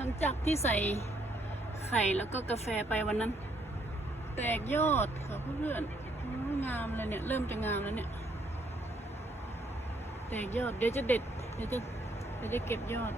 หลังจากที่ใส่ไข่แล้วก็กาแฟไปวันนั้น แตกยอดค่ะเพื่อนๆงามเลยเนี่ย เริ่มจะงามแล้วเนี่ย แตกยอดเดี๋ยวจะเด็ด เดี๋ยวจะเดี๋ยวจะเก็บยอด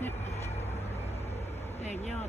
เนี่ยแตกยอด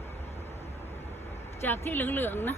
จากที่เหลืองๆนะ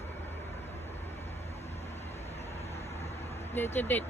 เดี๋ยวจะเด็ด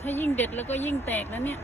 ถ้ายิ่งเด็ดแล้วก็ยิ่งแตกแล้วเนี่ย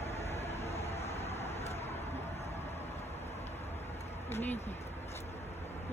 ดูนี่สิ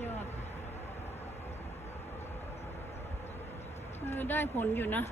ยอดเออได้ผลอยู่นะ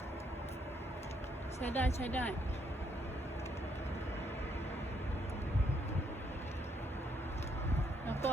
ใช้ได้ใช้ได้แล้วก็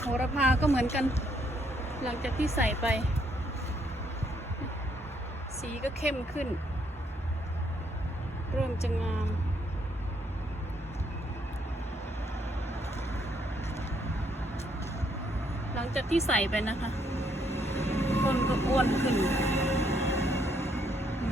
โหระพาก็เหมือนกัน หลังจากที่ใส่ไป สีก็เข้มขึ้น เริ่มจะงาม หลัง จากที่ใส่ไปนะคะต้นก็อ้วนขึ้น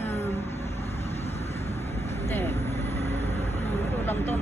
งามแตกดูลำต้น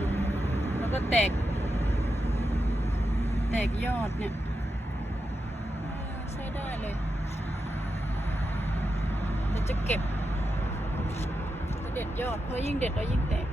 แล้วก็แตก แตกยอดเนี่ยใช้ได้เลยเดี๋ยวจะเก็บจะเด็ดยอดเพราะยิ่งเด็ดแล้วยิ่งแตก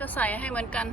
ก็ใส่ให้เหมือนกัน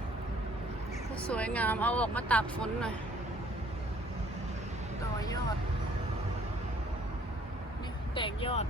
สวยงามเอาออกมาตากฝนหน่อย ต่อยอด นี่แตกยอด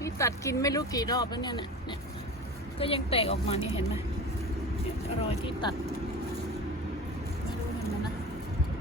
นี่ตัดกินไม่รู้กี่รอบแล้วเนี่ยเนี่ย ก็ยังแตกออกมานี่เห็นไหมเนี่ยรอยที่ตัด ไม่รู้เห็นไหมนะ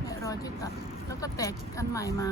เนี่ยรอยที่ตัด แล้วก็แตกอันใหม่มา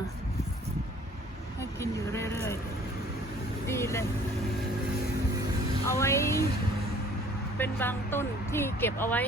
ให้กินอยู่เรื่อยๆ ดีเลย เอาไว้ เป็นบางต้นที่เก็บเอาไว้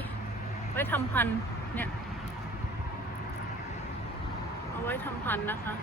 ไว้ทำพันธุ์เนี่ย เอาไว้ทำพันธุ์นะคะ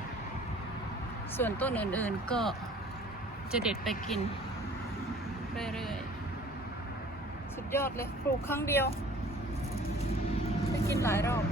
ส่วนต้นอื่นๆก็จะเด็ดไปกินเรื่อยๆสุดยอดเลย ปลูกครั้งเดียวไปกินหลายรอบ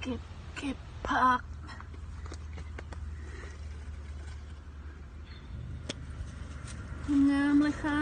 เก็บเก็บผัก งามเลยค่ะ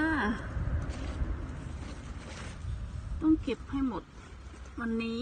ต้องเก็บให้หมดวันนี้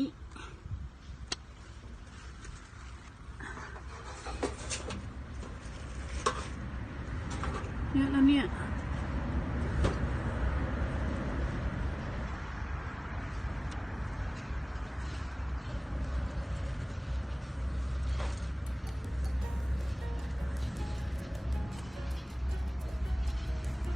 เยอะแล้วเนี่ย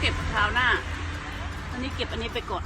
เก็บคราวหน้าอันนี้เก็บอันนี้ไปก่อน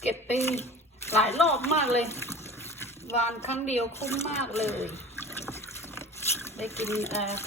เก็บไปหลายรอบมากเลย วานครั้งเดียวคุ้มมากเลย ได้กิน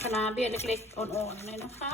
คะนาเบี้ยเล็กๆ อ่อนๆเลยนะคะ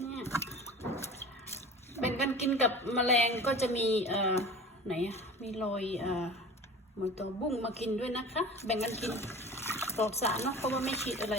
เนี่ยแบ่งกันกินกับแมลงก็จะมีไหนมีโรยอ่อ หมือนตัวบุ้งมากินด้วยนะคะ แบ่งกันกินปลอดสารเนาะเพราะว่าไม่ฉีดอะไร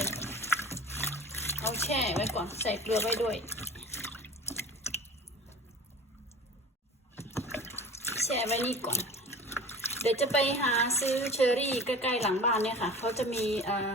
เอาแช่ไว้ก่อนใส่เกลือไว้ด้วย แช่ไว้นี่ก่อน เดี๋ยวจะไปหาซื้อเชอรี่ใกล้ๆหลังบ้านเนี่ยค่ะเขาจะมีเอ่อ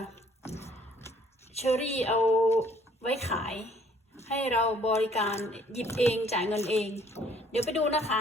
เชอรี่เอาไว้ขายให้เราบริการหยิบเองจ่ายเงินเอง เดี๋ยวไปดูนะคะ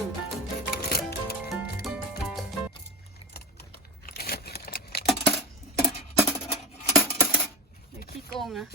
เดี๋ยวขี้โกงนะ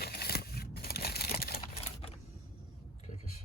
Kijk eens,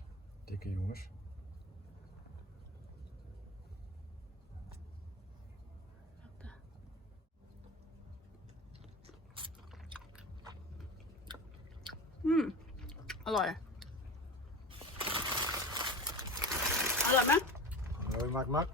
dikke jongens. อืม เอยอร่อยไหมักมัก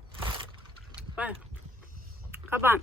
ไปเข้าบ้าน